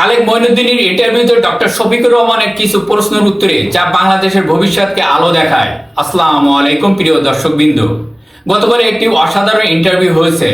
খালেক মঈনুদ্দিনের ইন্টারভিউতে ডক্টর শফিকুর রহমানের কিছু প্রশ্নের উত্তরে যা বাংলাদেশের ভবিষ্যৎকে আলো দেখায়। আসসালামু আলাইকুম, প্রিয় দর্শকবৃন্দ। গতকাল একটি অসাধারণ ইন্টারভিউ হয়েছে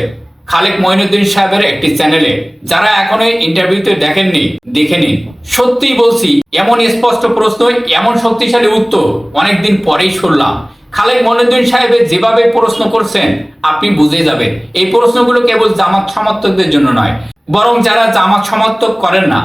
খালেক মঈনুদ্দিন সাহেবের একটি চ্যানেলে যারা এখনও ইন্টারভিউতে দেখেননি, দেখে নিন। সত্যিই বলছি, এমন স্পষ্ট প্রশ্ন, এমন শক্তিশালী উত্তর অনেকদিন পরেই শুনলাম। খালেক মঈনুদ্দিন সাহেবের যেভাবে প্রশ্ন করছেন, আপনি বুঝে যাবেন। এই প্রশ্নগুলো কেবল জামাত সমর্থকদের জন্য নয় বরং যারা জামাত সমর্থক করেন না,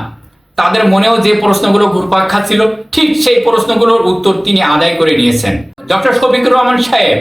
তাদের মনেও যে প্রশ্নগুলো ঘুরপাক খাচ্ছিল, ঠিক সেই প্রশ্নগুলোর উত্তর তিনি আদায় করে নিয়েছেন। ডক্টর শফিকুর রহমান সাহেব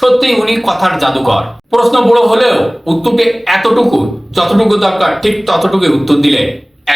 সত্যি উনি কথার জাদুকর। প্রশ্ন বড় হলেও উত্তরটি এতটুকু, যতটুকু দরকার, ঠিক ততটুকু উত্তর দিলে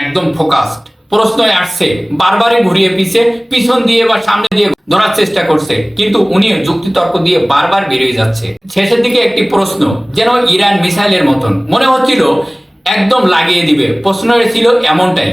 একদম ফোকাসড। প্রশ্ন আসছে, বারবারই ঘুরিয়ে পিছে, পিছন দিয়ে বা সামনে দিয়ে ধরার চেষ্টা করছে, কিন্তু উনি যুক্তিতর্ক দিয়ে বারবার বেরিয়ে যাচ্ছে। শেষের দিকে একটি প্রশ্ন, যেন ইরান মিসাইলের মতন। মনে হচ্ছিল একদম লাগিয়ে দিবে। প্রশ্ন ছিল এমনটাই।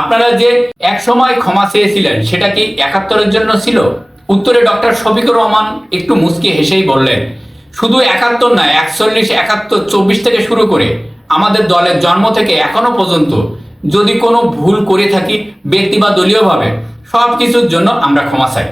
আপনারা যে এক সময় ক্ষমা চেয়েছিলেন, সেটা কি একাত্তরের জন্য ছিল? উত্তরে ডক্টর শফিকুর রহমান একটু মুচকি হেসেই বললেন, শুধু একাত্তর নয়, একচল্লিশ, একাত্তর, চব্বিশ থেকে শুরু করে আমাদের দলের জন্ম থেকে এখনও পর্যন্ত যদি কোনো ভুল করে থাকি, ব্যক্তি বা দলীয়ভাবে সব কিছুর জন্য আমরা ক্ষমা চাই।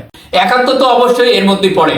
একাত্তর তো অবশ্যই এর মধ্যে পড়ে।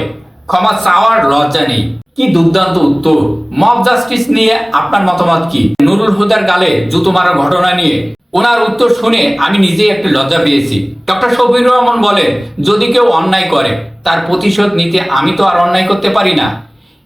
ক্ষমা চাওয়ার লজ্জা নেই। কি দুর্দান্ত উত্তর। মব জাস্টিস নিয়ে আপনার মতামত কি? নুরুল হুদার গালে জুতো মারার ঘটনা নিয়ে। ওনার উত্তর শুনে আমি নিজেই একটি লজ্জা পেয়েছি। ডক্টর শফির রহমান বলে যদি কেউ অন্যায় করে, তার প্রতিশোধ নিতে আমি তো আর অন্যায় করতে পারি না।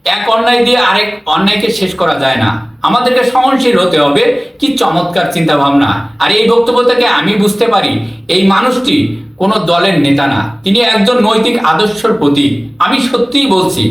এক অন্যায় দিয়ে আরেক অন্যায়কে শেষ করা যায় না। আমাদেরকে সহনশীল হতে হবে, কি চমৎকার চিন্তা ভাবনা আর এই বক্তব্য থেকে আমি বুঝতে পারি, এই মানুষটি কোনো দলের নেতা না, তিনি একজন নৈতিক আদর্শের প্রতীক। আমি সত্যিই বলছি,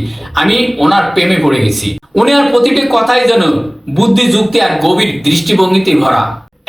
আমি ওনার প্রেমে পড়ে গেছি। উনি আর প্রতিটি কথাই যেন বুদ্ধি যুক্তি আর গভীর দৃষ্টিভঙ্গিতে ভরা।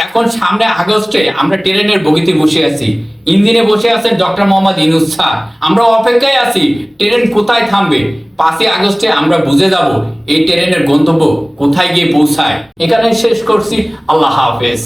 এখন সামনে আগস্টে আমরা ট্রেনের বগিতে বসে আছি। ইঞ্জিনে বসে আছেন ডক্টর মোহাম্মদ ইনুস স্যার। আমরা অপেক্ষায় আছি, ট্রেন কোথায় থামবে? পাঁচই আগস্টে আমরা বুঝে যাব এই ট্রেনের গন্তব্য কোথায় গিয়ে পৌঁছায়। এখানে শেষ করছি। আল্লাহ হাফেজ।